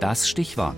Das Stichwort.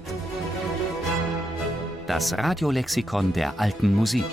Das Radiolexikon der alten Musik.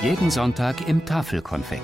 Jeden Sonntag im Tafelkonfekt.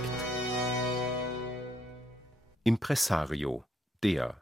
Impresario, der.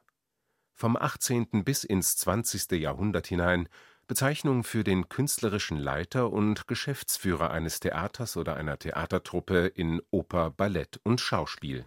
Vom 18. bis ins 20. Jahrhundert hinein Bezeichnung für den künstlerischen Leiter und Geschäftsführer eines Theaters oder einer Theatertruppe in Oper, Ballett und Schauspiel.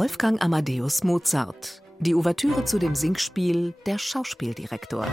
Wolfgang Amadeus Mozart. Die Ouvertüre zu dem Singspiel Der Schauspieldirektor.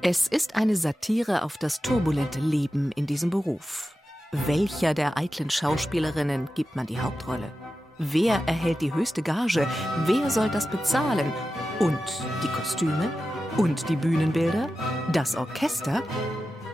Es ist eine Satire auf das turbulente Leben in diesem Beruf. Welcher der eitlen Schauspielerinnen gibt man die Hauptrolle? Wer erhält die höchste Gage? Wer soll das bezahlen? Und die Kostüme? Und die Bühnenbilder? Das Orchester?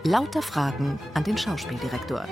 Lauter Fragen an den Schauspieldirektor.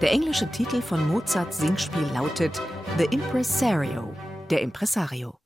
Der englische Titel von Mozarts Singspiel lautet The Impresario, der Impresario.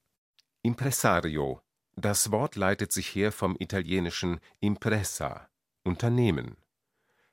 Impresario das Wort leitet sich her vom italienischen impresa Unternehmen.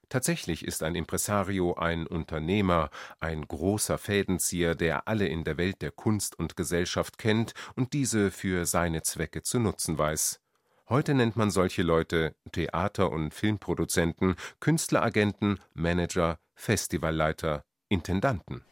Tatsächlich ist ein Impresario ein Unternehmer, ein großer Fädenzieher, der alle in der Welt der Kunst und Gesellschaft kennt und diese für seine Zwecke zu nutzen weiß. Heute nennt man solche Leute Theater und Filmproduzenten, Künstleragenten, Manager, Festivalleiter, Intendanten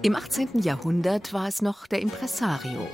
Im 18. Jahrhundert war es noch der Impresario.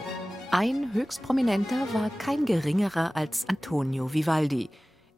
Ein höchst prominenter war kein geringerer als Antonio Vivaldi.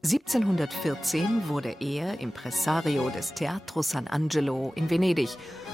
1714 wurde er Impresario des Teatro San Angelo in Venedig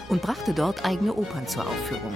und brachte dort eigene Opern zur Aufführung.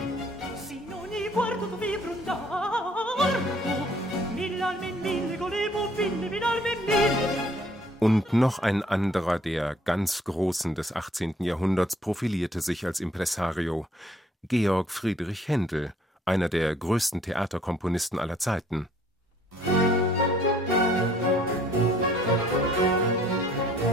Und noch ein anderer der ganz Großen des 18. Jahrhunderts profilierte sich als Impresario, Georg Friedrich Händel, einer der größten Theaterkomponisten aller Zeiten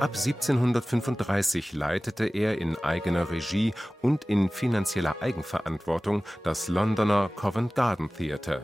Ab 1735 leitete er in eigener Regie und in finanzieller Eigenverantwortung das Londoner Covent Garden Theatre.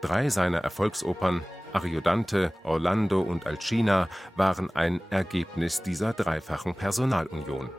Drei seiner Erfolgsopern Ariodante, Orlando und Alcina waren ein Ergebnis dieser dreifachen Personalunion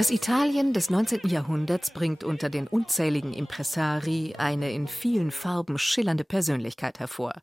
Das Italien des 19. Jahrhunderts bringt unter den unzähligen Impresari eine in vielen Farben schillernde Persönlichkeit hervor.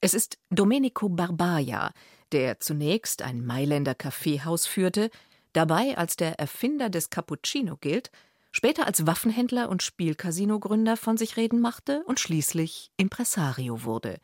Es ist Domenico Barbaia, der zunächst ein Mailänder Kaffeehaus führte, dabei als der Erfinder des Cappuccino gilt, später als Waffenhändler und Spielcasino-Gründer von sich reden machte und schließlich Impresario wurde.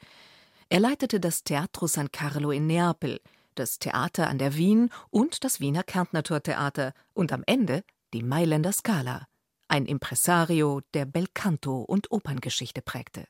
Er leitete das Teatro San Carlo in Neapel, das Theater an der Wien und das Wiener Kärntnertortheater und am Ende die Mailänder Scala, ein Impresario, der Belcanto und Operngeschichte prägte.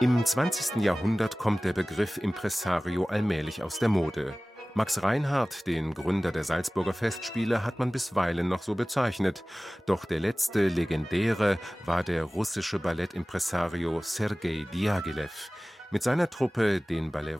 Im 20. Jahrhundert kommt der Begriff Impresario allmählich aus der Mode. Max Reinhardt, den Gründer der Salzburger Festspiele, hat man bisweilen noch so bezeichnet. Doch der letzte legendäre war der russische Ballettimpresario Sergei Diaghilev. Mit seiner Truppe, den Ballet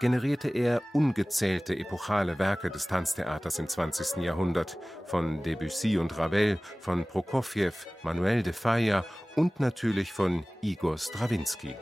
generierte er ungezählte epochale Werke des Tanztheaters im 20. Jahrhundert, von Debussy und Ravel, von Prokofjew, Manuel de Falla und natürlich von Igor Strawinski.